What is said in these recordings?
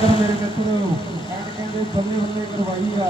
ਮੇਰੇ ਮਿੱਤਰੋ ਐਡ ਕਹਿੰਦੇ ਬੱਲੇ ਬੱਲੇ ਕਰਵਾਈ ਆ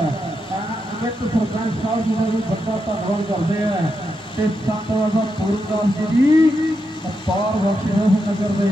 ਅਮਿਤ ਸਰਪੰਚ ਸਾਹਿਬ ਜੀ ਦਾ ਵੀ ਵੱਡਾ ਧੰਨਵਾਦ ਕਰਦੇ ਆ ਤੇ ਸੰਤ ਬਾਬਾ ਪੂਰਨਦਾਸ ਜੀ ਦੀ ਅਪਾਰ ਬਖਸ਼ਿਸ਼ ਉਸ ਨਗਰ ਦੇ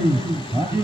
ਹਾਂਜੀ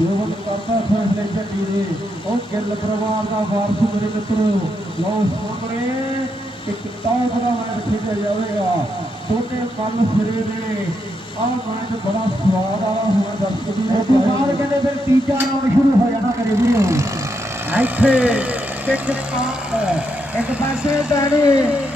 ਜੋਵਨ ਕਰਤਾ ਫੈਸਲੇ ਝੱਡੀ ਦੇ ਉਹ ਗਿੱਲ ਪਰਿਵਾਰ ਦਾ ਵਾਰਸ ਮੇਰੇ ਮਿੱਤਰੋ ਲਓ ਸਾਹਮਣੇ ਇੱਕ ਟੌਪ ਦਾ ਮੈਚ ਖੇਡਿਆ ਜਾਵੇਗਾ। ਦੋਨੇ ਕੱਲ ਸਿਰੇ ਨੇ। ਆਹ ਮੈਚ ਬੜਾ ਸਵਾਦ ਆਲਾ ਹੋਣਾ ਦਰਸ਼ਕ ਜੀ ਉਸ ਬਾਅਦ ਕਹਿੰਦੇ ਫਿਰ ਤੀਜਾ ਰਾਉਂਡ ਸ਼ੁਰੂ ਹੋ ਜਾਣਾ ਕਰੇ ਵੀਰੋ। ਇੱਥੇ ਟਿਕ ਟਾਕ ਇੱਕ ਪਾਸੇ ਦਾਣੀ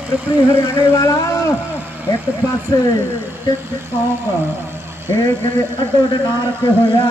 ਟ੍ਰਿਪਲੀ ਹਰਿਆਣੇ ਵਾਲਾ ਇੱਕ ਪਾਸੇ ਟਿਕ ਟਾਕ ਇਹ ਕਹਿੰਦੇ ਅੱਡੋ ਦੇ ਨਾਂ ਰੱਖੇ ਹੋਇਆ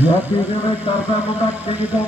ਬਾਕੀ ਜਿਵੇਂ ਕਰਦਾ ਮੁੰਡਾ ਕਿੰਗ ਤੋਂ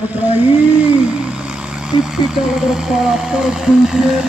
ਮਟਰਾਈ ਇੱਕੀ ਤੋਂ ਕਾਲਾ ਪਰ ਦੂਸਰੇ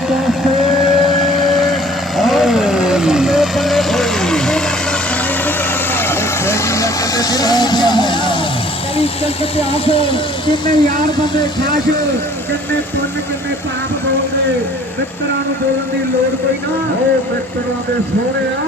ਕਿੰਨੇ ਯਾਰ ਬੰਦੇ ਖਾਸ ਕਿੰਨੇ ਪੁੰਨ ਕਿੰਨੇ ਪਾਪ ਬੋਲਦੇ ਮਿੱਤਰਾਂ ਨੂੰ ਬੋਲਣ ਦੀ ਲੋੜ ਕੋਈ ਨਾ ਉਹ ਮਿੱਤਰਾਂ ਦੇ ਸੋਹਣਿਆ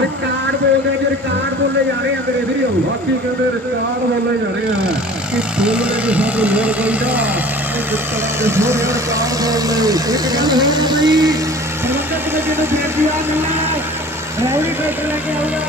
ਰਿਕਾਰਡ ਬੋਲਦੇ ਜੇ ਰਿਕਾਰਡ ਬੋਲੇ ਜਾ ਰਹੇ ਆ ਮੇਰੇ ਵੀਰੋ ਬਾਕੀ ਕਹਿੰਦੇ ਰਿਕਾਰਡ ਬੋਲੇ ਜਾ ਰਹੇ ਆ ਕਿ ਬੋਲਣੇ ਦੀ ਸਾਨੂੰ ਲੋੜ ਕੋਈ ਨਾ ਇਹ ਮਿੱਤਰਾਂ ਦੇ ਸੋਹਣੇ ਰਿਕਾਰਡ ਬੋਲਦੇ ਇੱਕ ਗੱਲ ਹੋਰ ਬਈ ਪ੍ਰਬੰਧਕ ਕਮੇਟੀ ਨੂੰ ਬੇਨਤੀ ਆ ਮਿਲਣਾ ਰੌਲੀ ਟਰੈਕਟਰ ਲੈ ਕੇ ਆਊਗਾ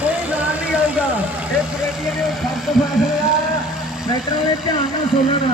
ਕੋਈ ਗੱਲ ਨਹੀਂ ਆਊਗਾ ਇਹ ਕਮੇਟੀ ਦੇ ਸਖਤ ਫੈਸਲੇ ਆ ਟਰੈਕਟਰ ਵਾਲੇ ਧਿਆਨ ਨਾਲ ਸੁਣਨ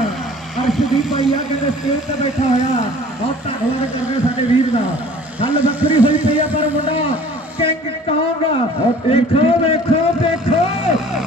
ਅਰਸ਼ਦੀਪ ਭਾਈ ਕਹਿੰਦੇ ਸਟੇਜ ਤੇ ਬੈਠਾ ਹੋਇਆ ਬਹੁਤ ਧੰਨਵਾਦ ਕਰਦੇ ਸਾਡੇ ਵੀਰ ਦਾ ਗੱਲ ਵੱਖਰੀ ਹੋਈ ਪਈ ਆ ਪਰ ਮੁੰਡਾ ਕਿੰਗ ਟੌਂਗ ਦੇਖੋ ਵੇਖੋ ਦੇਖੋ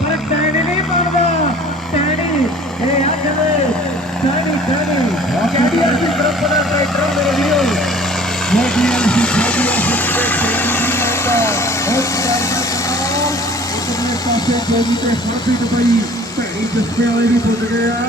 ਪਰ ਟੈਣੀ ਨਹੀਂ ਬਣਦਾ ਇਹ ਆ ਜਵੇ ਟੈਣੀ ਟੈਣੀ ਕਹਿੰਦੀ ਅਸੀਂ ਗਰੁੱਪ ਦਾ ਟਰੈਕਟਰ ਮੇਰੇ ਵੀਰੋ ਮੋਦੀਆਂ ਸੀ ਮੋਦੀਆਂ ਸੀ ਤੇ ਤੇਰੀ ਨਹੀਂ ਆਉਂਦਾ ਉਹ ਕਰਦਾ ਕਮਾਲ ਇਤਨੇ ਪਾਸੇ ਜੋਗੀ ਤੇ ਫਰਸੀ ਦੁਬਈ ਭੈਣੀ ਜੱਸੇ ਵਾਲੇ ਵੀ ਪੁੱਜ ਗਏ ਆ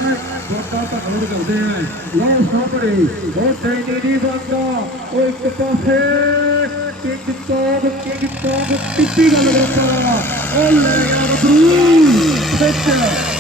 ਵੱਡਾ ਧੰਨਵਾਦ ਕਰਦੇ ਆ ਲੋ ਸਾਹਮਣੇ ਉਹ ਟੈਂਡੀ ਨਹੀਂ ਬੰਦਾ ਉਹ ਇੱਕ ਪਾਸੇ ਕਿੰਗ ਟੋਗ ਕਿੰਗ ਟੋਗ ਟਿੱਪੀ ਗੱਲ ਕਰਦਾ ਉਹ ਲੈ ਗਿਆ ਬਰੂ ਫਿੱਟ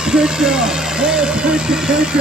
ਫਿੱਟ ਉਹ ਫਿੱਟ ਫਿੱਟ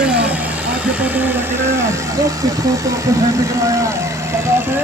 ਅੱਜ ਪਤਾ ਲੱਗ ਉਹ ਕਿੱਥੋਂ ਤੋਂ ਪਸੰਦ ਕਰਾਇਆ ਪਤਾ ਤੇ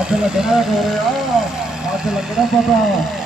ਅੱਜ ਲੱਗਣਾ ਗੋਰਿਆ ਅੱਜ ਲੱਗਣਾ ਪਤਾ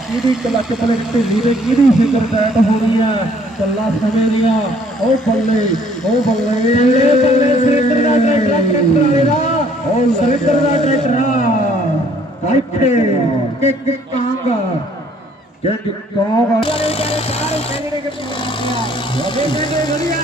ਕਿਹਦੀ ਕਲੱਚ ਪਲੇਟ ਢਿੱਲੀ ਤੇ ਕਿਹਦੀ ਸਿੱਧਰ ਟੈਟ ਹੋਣੀ ਆ ਕੱਲਾ ਸਮੇਂ ਦੀਆਂ ਉਹ ਬੱਲੇ ਉਹ ਬੱਲੇ ਬੱਲੇ ਸਰਿੰਦਰ ਦਾ ਟਰੈਕਟਰ ਵਾਲੇ ਦਾ ਉਹ ਸਰਿੰਦਰ ਦਾ ਟਰੈਕਟਰ ਆ ਇੱਥੇ ਕਿੱਕ ਕਾਂਗ ਕਿੰਗ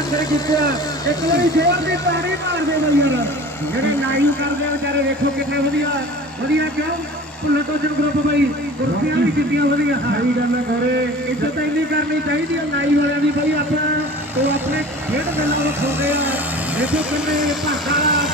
ਅਸਰ ਕੀਤਾ ਇੱਕ ਵਾਰੀ ਜ਼ੋਰ ਦੀ ਤਾੜੀ ਮਾਰਦੇ ਬਈ ਯਾਰ ਜਿਹੜੇ ਲਾਈਵ ਕਰਦੇ ਆ ਵਿਚਾਰੇ ਵੇਖੋ ਕਿੰਨੇ ਵਧੀਆ ਵਧੀਆ ਕਿਉਂ? ਭੁੱਲਰ ਤੋਂ ਜਨ ਗਰੁੱਪ ਬਈ ਕੁਰਸੀਆਂ ਵੀ ਕਿੰਨੀਆਂ ਵਧੀਆ। ਸਹੀ ਗੱਲ ਹੈ ਗੋਰੇ ਇੱਜ਼ਤ ਇੰਨੀ ਕਰਨੀ ਚਾਹੀਦੀ ਹੈ ਲਾਈਵ ਵਾਲਿਆਂ ਦੀ ਬਈ ਆਪਣਾ। ਉਹ ਆਪਣੇ ਖੇਡ ਦੇ ਨਾਲ ਖੋਦੇ ਆ। ਦੇਖੋ ਕਿੰਨੇ ਭਾਗਾ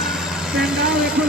ਚੰਗਾ ਵੇਖੋ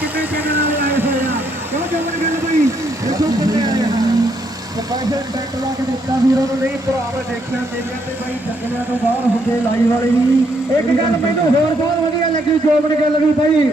ਕਿੰਨੇ ਚੈਨਲ ਆਏ ਹੋਏ ਆ। ਕਿਉਂ ਜਮਨ ਗੱਲ ਬਈ ਦੇਖੋ ਕਿੰਨੇ ਆਏ ਆ। ਸਪੈਸ਼ਲ ਟੈਕਟ ਲਾ ਕੇ ਦਿੱਤਾ ਵੀਰੋ ਨੂੰ ਨਹੀਂ ਭਰਾ ਮੈਂ ਦੇਖਿਆ ਮੇਲਿਆਂ ਤੇ ਬਾਈ ਜੰਗਲਿਆਂ ਤੋਂ ਬਾਹਰ ਹੁੰਦੇ ਲਾਈ ਵਾਲੇ। ਵੀ ਇੱਕ ਗੱਲ ਮੈਨੂੰ ਹੋਰ ਬਹੁਤ ਵਧੀਆ ਲੱਗੀ, ਜੋਬਨ ਗਿੱਲ ਵੀ ਭਾਈ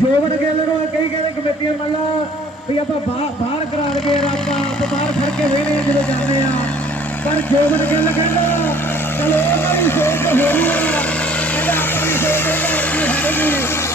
ਜੋਬਨ ਗਿੱਲ ਨੂੰ ਕਈ ਕਹਿੰਦੇ ਕਮੇਟੀਆਂ ਮੰਨ ਲਾ ਵੀ ਆਪਾਂ ਬਾਹਰ ਬਾਹਰ ਕਰਾ ਲਈਏ ਆਪਾਂ ਆਪ ਬਾਹਰ ਖੜ ਕੇ ਵੇਹਣੇ ਜਦੋਂ ਜਾਂਦੇ ਆ। ਪਰ ਜੋਬਨ ਗਿੱਲ ਕਹਿੰਦਾ, ਚਲੋ ਉਹਨਾਂ ਦੀ ਸੋਚ ਹੋ ਰਹੀ ਆ। ਕਹਿੰਦਾ, ਆਪਣੀ ਸੋਚ ਇਹਨਾਂ ਦੀ ਹੈ ਨਹੀਂ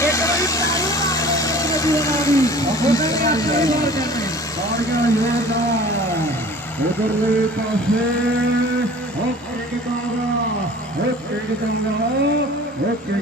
ਇੱਕ ਵਾਰੀ ਤਾਲੀ ਮਾਰੋ ਉਹਨਾਂ ਦੀ। ਉਹਨਾਂ ਨੇ ਆਪਣੇ ਵਾਰ ਕਰਨੇ। ਆ ਗਿਆ ਯੋਰਦਾਰ ਉਧਰਲੇ ਪਾਸੇ ਹੋ ਕੇ ਕਿਤਾਬਾ ਹੋ ਕੇ ਕਿਤਾਬਾ ਹੋ ਕੇ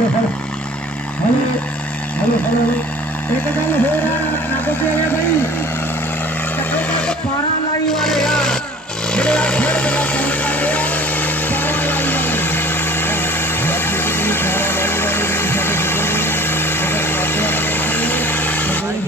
ਕਿਤਾਬਾ ਕਰ ਦੇ ਤਰਾਈ hello hello hello hello hello. ਇੱਕ ਗੱਲ ਹੋਰ ਆ ਨੱਬ ਤੇ ਆਇਆ ਭਾਈ ਚੱਕੋ ਤੱਕ 12 ਲਾਈ ਵਾਲੇ ਆ। ਜਿਹੜੇ ਆ ਖੇਡ ਦੇ ਕੰਮ ਵਾਲੇ ਆ 12 ਲਾਈ ਵਾਲੇ।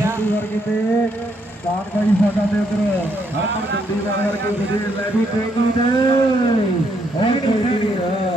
ਸਾਡੀ ਵਰਗੇ ਤੇ ਕਾਨ ਭਾਈ ਸਾਡਾ ਤੇ ਉਧਰ ਹਰਮਨ ਗੰਦੀ ਵਾਲੇ ਵਰਗੇ ਜਿਹੜੇ ਲੈ ਵੀ ਟ੍ਰੇਨਿੰਗ ਤੇ। ਹੋਰ ਕੋਈ ਨਹੀਂ।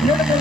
ਕਿਉਂਕਿ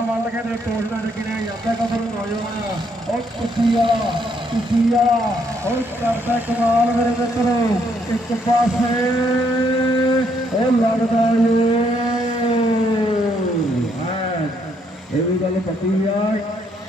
ਮੰਨ ਕੇ ਦੇ ਟੋਲਣਾ ਕਦਰ ਨੌਜਵਾਨ ਉਹ ਕੁੱਤੀ ਵਾਲਾ ਕੁੱਤੀ ਵਾਲਾ ਕਮਾਲ ਮੇਰੇ ਮਿੱਤਰੋ ਇੱਕ ਪਾਸੇ ਉਹ ਲੱਗਦਾ ਏ। ਇਹ ਵੀ ਗੱਲ ਪੱਕੀ ਆ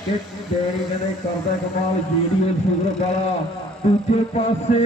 ਕਿ ਡੈਡੀ ਕਹਿੰਦੇ ਕਰਦਾ ਕਮਾਲ ਜੀਡੀਐਲ ਸੁਗਰ ਵਾਲਾ। ਦੂਜੇ ਪਾਸੇ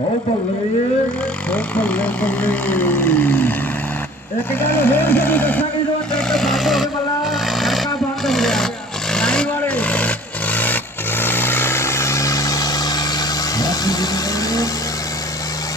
ਉਹ ਬੱਲੇ ਉਹ ਬੱਲੇ ਬੱਲੇ ਇੱਕ ਗੱਲ ਹੋਰ ਤੁਹਾਨੂੰ ਦੱਸਾਂਗੇ ਜਦੋਂ ਟਰੈਕਟਰ ਬੰਦ ਹੋ ਗਿਆ ਟਰੱਕਾ ਬੰਦ ਹੋ ਗਿਆ। ਲਾਈ ਵਾਲੇ।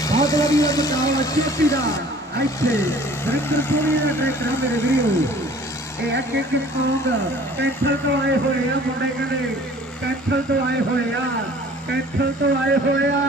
ਬਹੁਤ ਵਧੀਆ ਬਤਾਓ ਚੇਪੀ ਦਾ। ਇੱਥੇ ਸਰਿੰਦਰ ਸੋਨੀ ਦਾ ਟਰੈਕਟਰ ਮੇਰੇ ਵੀਰੋ ਇਹ ਅੱਗੇ ਕਿ ਕੈਂਥਲ ਤੋਂ ਆਏ ਹੋਏ ਆ ਮੁੰਡੇ ਕਹਿੰਦੇ ਕੈਂਥਲ ਤੋਂ ਆਏ ਹੋਏ ਆ ਕੈਂਥਲ ਤੋਂ ਆਏ ਹੋਏ ਆ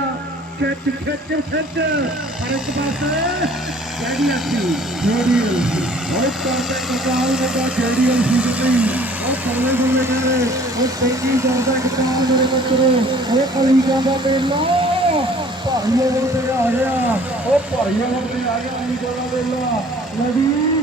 ਖਿੱਚ ਖਿੱਚ ਖਿੱਚ ਪਰ ਇੱਕ ਪਾਸੇ ਜਿਹੜੀ ਅੱਛੀ ਉਹ ਕਰਦੇ ਕਮਾਲ ਦਾ ਜੇਡੀਐਲ ਸੀ ਨਹੀਂ ਉਹ ਬੱਲੇ ਬੱਲੇ ਕਹਿੰਦੇ ਉਹ ਤੈਨੂੰ ਕਰਦਾ ਕਮਾਲ ਮੇਰੇ ਮਿੱਤਰੋ ਉਹ ਕਲੀਗਾ ਦਾ ਮੇਲਾ ਭਾਈ ਉਹ ਤੇ ਆ ਗਿਆ ਉਹ ਭਾਈ ਉਹ ਤੇ ਆ ਗਿਆ ਕਲੀਗਾ ਦਾ ਮੇਲਾ ਨਦੀ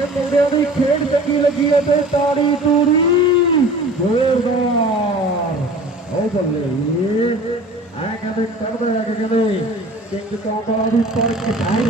ਜੇ ਮੁੰਡਿਆਂ ਦੀ ਖੇਡ ਚੰਗੀ ਲੱਗੀ ਹੈ ਤੇ ਤਾੜੀ ਤੂੜੀ। ਜ਼ੋਰਦਾਰ ਉਹ ਬੱਲੇ। ਆ ਕਹਿੰਦੇ ਕੱਢਦਾ ਆ ਕੇ ਕਹਿੰਦੇ ਕਿੰਗ ਕੌਂਕਾ ਦੀ ਪਰ ਕਿਸਾਈ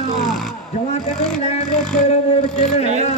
ਹੋ ਜਮਾ ਕਹਿੰਦੇ ਲੈਂਡ ਨੂੰ ਕੋਲੋਂ ਮੋੜ ਕੇ ਲਿਆ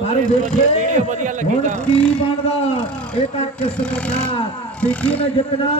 ਪਰ ਦੇਖੇ ਹੁਣ। ਕੀ ਬਣਦਾ? ਇਹ ਤਾਂ ਕਿਸਮਤ ਦਾ ਸਿੱਖੀ ਨੇ ਜਿੱਤਣਾ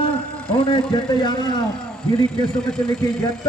ਉਹਨੇ ਜਿੱਤ ਜਾਣਾ। ਜਿਹੜੀ ਕਿਸਮਤ ਚ ਲਿਖੀ ਜਿੱਤ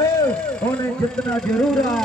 ਉਹਨੇ ਜਿੱਤਣਾ ਜ਼ਰੂਰ ਆ।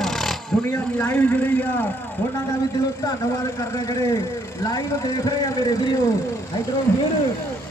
ਦੁਨੀਆ ਲਾਈਵ ਜਿਹੜੀ ਆ, ਉਹਨਾਂ ਦਾ ਵੀ ਦਿਲੋਂ ਧੰਨਵਾਦ ਕਰਦੇ ਜਿਹੜੇ ਲਾਈਵ ਦੇਖ ਰਹੇ ਆ ਮੇਰੇ ਵੀਰੋ। ਇਧਰੋਂ ਫਿਰ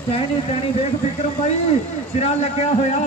ਟੈਣੀ ਟੈਣੀ ਦੇਖ ਵਿਕਰਮ ਭਾਈ ਸਿਰਾ ਲੱਗਿਆ ਹੋਇਆ,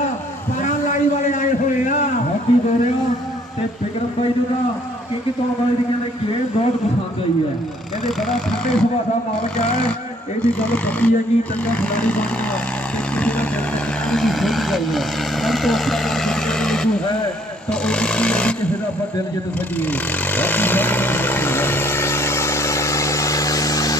ਪਾਰਾਂ ਲਾਈਵ ਵਾਲੇ ਆਏ ਹੋਏ ਆ। ਹੈਪੀ ਹੋ ਰਿਹਾ ਤੇ ਫਿਕਰਮ ਭਾਈ ਨੂੰ ਨਾ ਕਿਉਂਕਿ ਤੋਂ ਬਾਈ ਦੀ ਗੇਮ ਬਹੁਤ ਪਸੰਦ ਆਈ ਹੈ ਕਹਿੰਦੇ ਬੜਾ ਠੰਡੇ ਸੁਭਾਅ ਦਾ ਮਾਲਕ ਹੈ ਇਹਦੀ ਗੱਲ ਪੱਕੀ ਹੈ ਕਿ ਚੰਗਾ ਖਿਡਾਰੀ ਬਣਨਾ ਤੇ ਕਿਸੇ ਦਾ ਕਹਿੰਦਾ ਨਹੀਂ ਸੋਚ ਗਈ ਹੈ ਸਭ ਤੋਂ ਅੱਛਾ ਕੰਮ ਜੋ ਹੈ ਤਾਂ ਉਹ ਕੀ ਹੈ ਕਿ ਕਿਸੇ ਦਾ ਆਪਾਂ ਦਿਲ ਜਿੱਤ ਸਕੀਏ ਬਾਕੀ ਸਭ ਕੁਝ ਹੈ।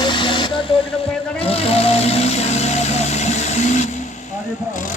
ਇਹ ਚਾਹੀਦਾ ਟੋਜ ਨੂੰ ਪੈਂਦਾ ਉਹ ਨਾ ਤੁਹਾਡਾ ਵੀ ਕੈਮਰਾ ਦਾ ਆਜੇ ਭਰਾਵਾ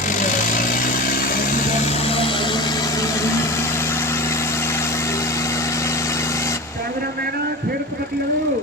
ਕੈਮਰਾਮੈਨ ਫਿਰ ਪਕੜੀ ਲਓ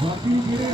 ਬਾਕੀ ਜਿਹੜੇ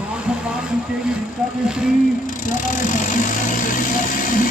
ਮਾਨ ਸਨਮਾਨ ਕੀਤੇ ਗਏ ਰੀਤਾ ਮਿਸਤਰੀ ਤੇ ਉਹਨਾਂ ਦੇ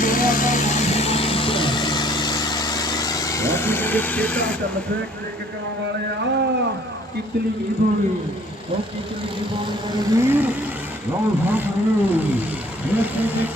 ਸਾਥੀ ਜਿਹੜੀ ਦੋਨਾਂ ਦਾ ਮਾਨ ਸਨਮਾਨ ਕੀਤਾ ਕਿਤਲੀ ਨਹੀਂ ਉਹ ਕਿਤਲੀ ਨਹੀਂ ਬੋਲੀ ਲਓ ਸਾਹਮਣੇ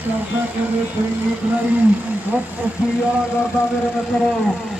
ਕਰਦਾ ਕਰੇ ਕੋਈ ਨਿਕਲਾਈ ਉਹ ਪੁੱਛੀ ਵਾਲਾ ਕਰਦਾ ਮੇਰੇ ਮਿੱਤਰੋ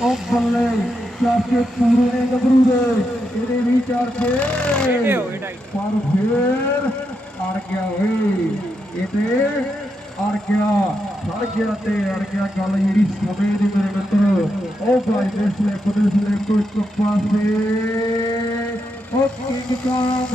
ਉਹ ਬੱਲੇ ਚਾਚੇ ਪੂਰੇ ਨੇ ਗੱਭਰੂ ਦੇ ਇਹਦੇ ਵੀ ਚੜਦੇ ਪਰ ਫੇਰ ਅੜ ਗਿਆ ਓਏ। ਇਹ ਅੜ ਗਿਆ ਸੜ ਗਿਆ ਤੇ ਅੜ ਗਿਆ ਗੱਲ ਜਿਹੜੀ ਸਮੇਂ ਦੀ ਮੇਰੇ ਮਿੱਤਰ। ਉਹ ਬਾਈ ਦੇ ਸਲਿੱਪ ਦੇ ਸਲਿੱਪ ਇੱਕ ਪਾਸੇ ਉਹ ਕਿੰਗ ਕਾਂਗ,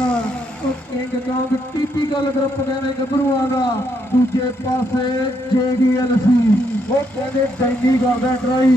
ਉਹ ਕਿੰਗ ਕਾਂਗ ਟੀਪੀ ਗੱਲ ਗਰੁੱਪ ਕਹਿੰਦੇ ਗੱਭਰੂਆਂ ਦਾ। ਦੂਜੇ ਪਾਸੇ ਜੇਡੀਐਲ ਸੀ। ਉਹ ਕਹਿੰਦੇ ਡੈਂਗੀ ਕਰਦਾ ਟਰਾਈ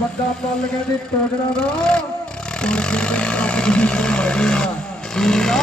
ਵੱਡਾ ਪੱਲ ਕਹਿੰਦੇ ਟੋਜਰਾ ਦਾ। ਤੋੜ ਕੇ ਕੰਮ ਤੁਸੀਂ ਹੋ ਗਿਆ ਮੇਰਾ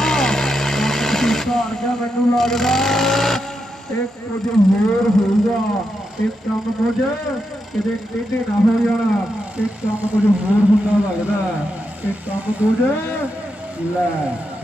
ਕੰਮ ਘਰ ਗਿਆ ਮੈਨੂੰ ਲੱਗਦਾ। ਇਹ ਕੁਝ ਹੋਰ ਹੋਊਗਾ ਇਹ ਕੰਮ ਕੁਝ, ਕਿਤੇ ਟੇਢੇ ਨਾ ਹੋ ਜਾਣਾ। ਇਹ ਕੰਮ ਕੁਝ ਹੋਰ ਹੁੰਦਾ ਲੱਗਦਾ। ਇਹ ਕੰਮ ਕੁਝ ਲੈ,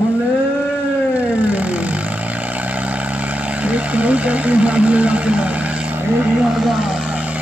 ਬੱਲੇ। ਇਹ ਕਰੋ ਜਲਦੀ ਫੈਸਲੇ ਲੱਗਦਾ ਇਹ ਨਹੀਂ ਆਉਂਦਾ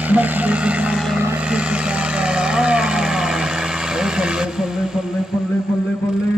ਮੱਛੀ ਦੀ ਨਾਲ ਲੱਗੇ ਬੱਲੇ ਬੱਲੇ ਬੱਲੇ ਬੱਲੇ ਬੱਲੇ ਬੱਲੇ।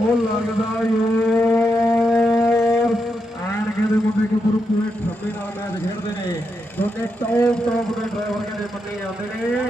ਉਹ ਲੱਗਦਾ ਯਾਰ ਦੇ ਮੁੰਡੇ ਕੇ ਗੁਰੂ ਪੂਰੇ ਠੰਡੇ ਨਾਲ ਮੈਚ ਖੇਡਦੇ ਨੇ। ਦੋਨੇ ਟੌਪ ਟੌਪ ਦੇ ਡਰਾਈਵਰ ਕਹਿੰਦੇ ਮੰਨੇ ਜਾਂਦੇ ਨੇ।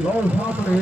ਲਓ ਸਾਹਮਣੇ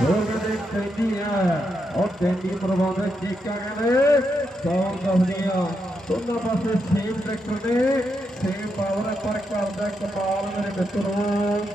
ਹੋਰ ਕਹਿੰਦੇ ਕਹਿੰਦੀ ਹੈ ਉਹ ਟੈਂਡੀ ਪ੍ਰਵਾਉਂਦੇ ਚੀਕਾਂ ਕਹਿੰਦੇ। ਸੌਂ ਦਸਦੀਆਂ ਦੋਨਾਂ ਪਾਸੇ ਸੇਮ ਟਰੈਕਟਰ ਨੇ। ਸੇਮ ਪਾਵਰ ਪਰ ਕਰਦਾ ਕਮਾਲ ਮੇਰੇ ਮਿੱਤਰੋ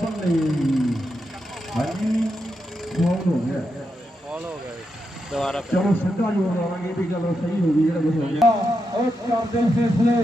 ਬੱਲੇ ਹਾਂਜੀ, ਬਹੁਤ ਹੋ ਗਿਆ। ਫਾਲ ਹੋ ਗਿਆ ਦੁਬਾਰਾ। ਚਲੋ ਸਿੱਧਾ ਜੋਰ ਲਾਵਾਂਗੇ ਵੀ ਚਲੋ ਸਹੀ ਹੋ ਗਈ ਜਿਹੜਾ ਕੁਝ ਹੋ ਗਿਆ। ਉਹ ਕਰਦੇ ਫੈਸਲੇ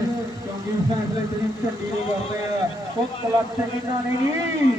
ਚੰਗੇ ਫੈਸਲੇ ਤੇਰੀ ਝੰਡੀ ਨਹੀਂ ਕਰਦੇ ਆ। ਉਹ ਕਲੱਚ ਇਹਨਾਂ ਨੇ। ਨਹੀਂ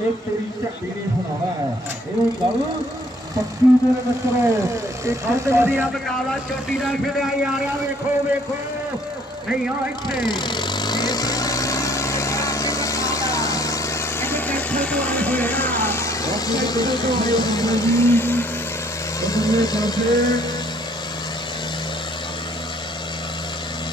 ਇਹ ਤੇਰੀ ਝੰਡੀ ਨਹੀਂ ਸੁਣਾਉਣਾ ਹੈ। ਇਹ ਗੱਲ ਪੱਕੀ ਮੇਰੇ ਮਿੱਤਰੋ। ਇਹ ਬਹੁਤ ਵਧੀਆ ਬਕਾਵਾ ਚੋਟੀ ਨਾਲ ਖੇਡਿਆ ਯਾਰ ਆ ਵੇਖੋ ਵੇਖੋ। ਨਹੀਂ ਆ ਇੱਥੇ। ਤੋਂ ਆਏ ਹੋਏ ਆ। ਆਪਣੇ ਤੋਂ ਆਏ ਹੋਏ ਜੀ? ਉਹਨੇ ਪਾਸੇ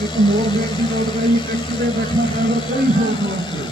ਇੱਕ ਹੋਰ ਬੇਨਤੀ ਨੋਟ ਕਰੀ ਟਰੈਕਟਰ ਦੇ ਬੈਠਾ ਡਰਾਈਵਰ ਕੋਈ ਸੋਚ ਵਾਸਤੇ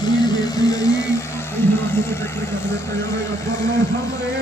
ਪਲੀਜ਼ ਬੇਨਤੀ ਹੈ ਜੀ ਇਸ ਨੂੰ ਤੋਂ ਟਰੈਕਟਰ ਕਰ ਦਿੱਤਾ ਜਾਵੇਗਾ ਪਰ ਲੋ ਸਾਹਮਣੇ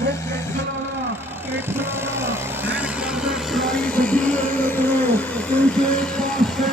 ਉਹ ਟਰੈਕਟਰ ਵਾਲਾ ਟਰੈਕਟਰ ਵਾਲਾ ਐਨ ਕਰਦਾ ਟਰਾਈ ਗੱਡੀ ਵਾਲੇ ਕਰੋ ਕੋਈ ਪਾਸੇ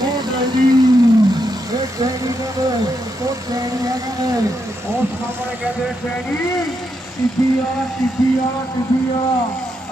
ਉਹ ਡਰਾਈਵਿੰਗ ਇਹ ਟ੍ਰੇਨਿੰਗ ਹੈ ਉਹ ਟ੍ਰੇਨਿੰਗ ਹੈ। ਉਹ ਸਾਹਮਣੇ ਕਹਿੰਦੇ ਟ੍ਰੇਨਿੰਗ ਟਿੱਡੀਆ ਟਿੱਡੀਆ ਟਿੱਡੀਆ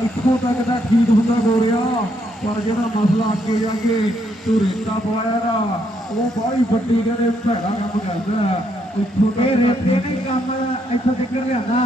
ਇੱਥੋਂ ਤੱਕ ਤਾਂ ਠੀਕ ਹੁੰਦਾ ਰਿਹਾ ਪਰ ਜਿਹੜਾ ਮਸਲਾ ਅੱਗੇ ਜਾ ਕੇ ਤੂੰ ਰੇਤਾ ਪਵਾਇਆ ਨਾ ਉਹ ਬਾਹਲੀ ਵੱਡੀ ਕਹਿੰਦੇ ਭੈੜਾ ਕੰਮ ਕਰਦਾ ਇੱਥੋਂ ਤੱਕ ਰੇਤੇ ਨੇ ਕੰਮ ਇੱਥੋਂ ਤੱਕ ਲਿਆਂਦਾ।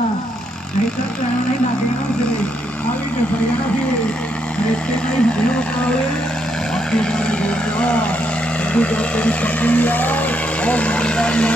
ਨਹੀਂ ਤਾਂ ਟਾਈਮ ਨਹੀਂ ਲੱਗੇ ਨਾ ਉਸਲੇ ਆ ਵੀ ਦੱਸ ਰਿਹਾ ਸੀ ਰੇਤੇ ਨਹੀਂ ਹਲੇ ਪਾਵੇ ਅੱਗੇ ਜਾ ਕੇ ਬੋਲਿਆ ਉਹ ਜੋ ਤੇਰੀ ਚੱਕੀ ਆ। ਉਹ ਮੰਨਦਾ ਨੋ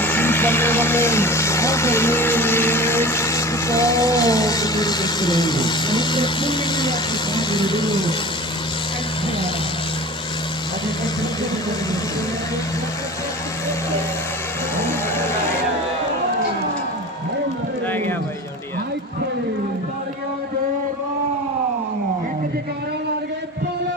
ਅੱਗੇ ਬੱਲੇ ਬੱਲੇ ਉਹ ਬੋਲੇ ਉਹ ਤੇਰੀ ਚੱਕੀ ਰਹਿ ਗਿਆ